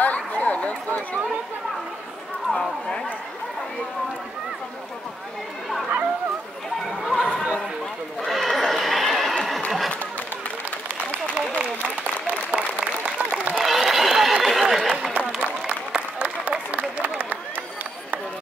Yeah. That's what she